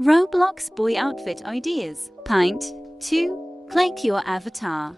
Roblox boy outfit ideas. Pint 2. Click your avatar.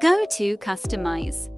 Go to Customize.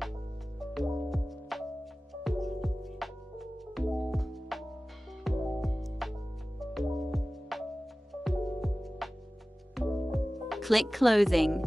Click Clothing.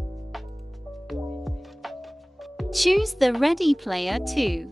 Choose the Ready Player 2.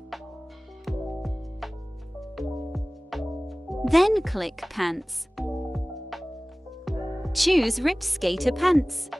Then click Pants. Choose Ripped Skater Pants.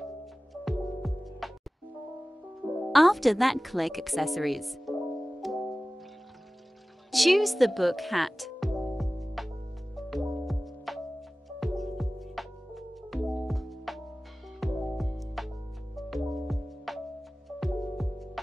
After that click Accessories. Choose the book hat.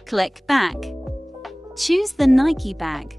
Click Back. Choose the Nike bag.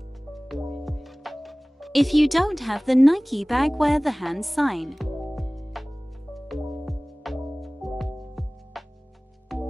If you don't have the Nike bag, wear the hand sign.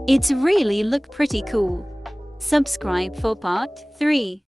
It's really look pretty cool. Subscribe for part 3.